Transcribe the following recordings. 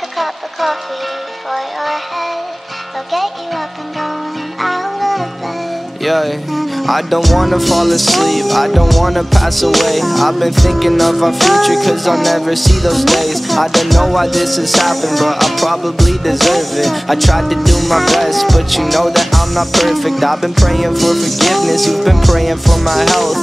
coffee for your head. They'll get you up and going out of bed. Yeah. I don't wanna fall asleep, I don't wanna pass away. I've been thinking of our future, cause I'll never see those days. I don't know why this has happened, but I probably deserve it. I tried to do my best, but you know that I'm not perfect. I've been praying for forgiveness, you've been praying for my health.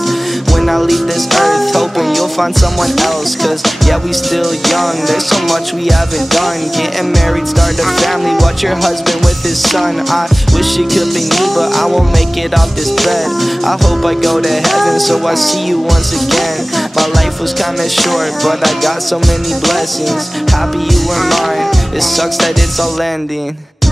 When I leave this earth, hoping you'll find someone else. Cause yeah, we still young, there's so much we haven't done. Getting married, start a family, watch your husband with his son. I wish it could be me, but I won't make it off this bed. I hope I go to heaven so I see you once again. My life was kinda short, but I got so many blessings. Happy you were mine. It sucks that it's all ending.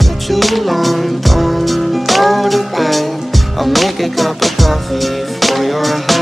For too long, don't go to bed. I'll make a cup of coffee for your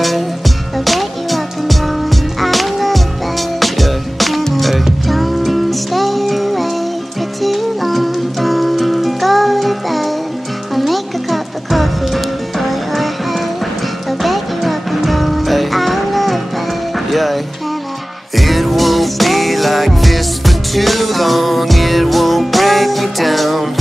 It won't be like this for too long. It won't break me down.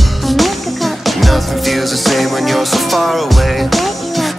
Nothing feels the same when you're so far away.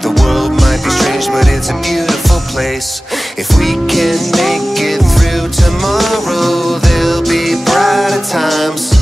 The world might be strange but it's a beautiful place. If we can make it through tomorrow There'll be brighter times.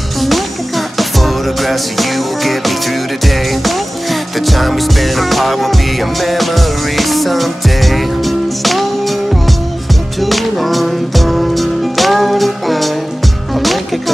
Photographs of you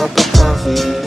cup of coffee.